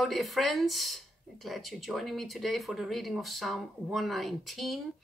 Hello, dear friends. Glad you're joining me today for the reading of Psalm 119.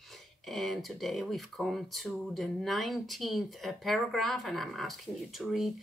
And today we've come to the 19th uh, paragraph, and I'm asking you to read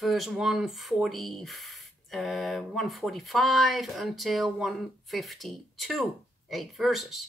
verse 140, uh, 145 until 152, eight verses.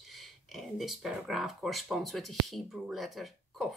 And this paragraph corresponds with the Hebrew letter Kof.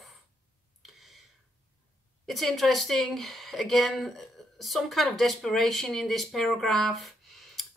It's interesting, again, some kind of desperation in this paragraph.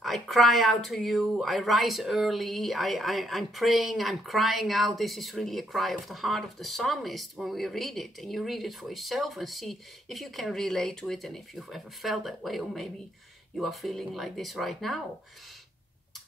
I cry out to you, I rise early, I, I, I'm praying, I'm crying out. This is really a cry of the heart of the psalmist when we read it. And you read it for yourself and see if you can relate to it and if you've ever felt that way, or maybe you are feeling like this right now.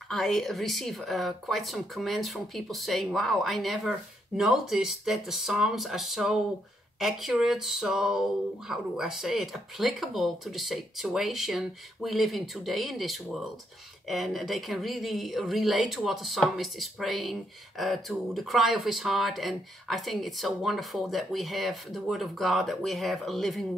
I receive uh, quite some comments from people saying, Wow, I never noticed that the Psalms are so accurate, so how do I say it, applicable to the situation we live in today in this world. And they can really relate to what the psalmist is praying, uh, to the cry of his heart. And I think it's so wonderful that we have the word of God, that we have a living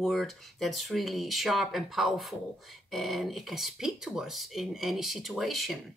word that's really sharp and powerful, and it can speak to us in any situation.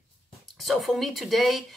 So for me today,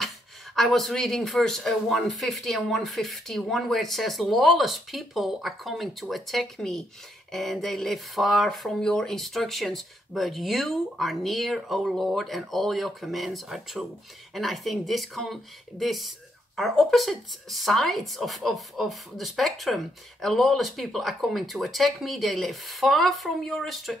I was reading verse uh, 150 and 151 where it says, Lawless people are coming to attack me and they live far from your instructions, but you are near, O Lord, and all your commands are true. And I think this com this are opposite sides of, of, of the spectrum. Lawless people are coming to attack me. They live far from your instru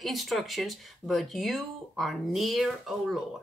instructions, but you are near, O Lord.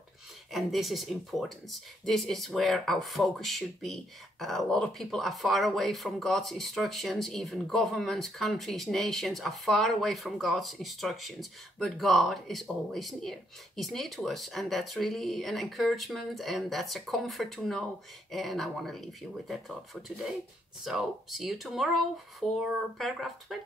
And this is importance. This is where our focus should be. A lot of people are far away from God's instructions. Even governments, countries, nations are far away from God's instructions. But God is always near. He's near to us. And that's really an encouragement and that's a comfort to know. And I want to leave you with that thought for today. So see you tomorrow for paragraph 20.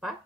Bye.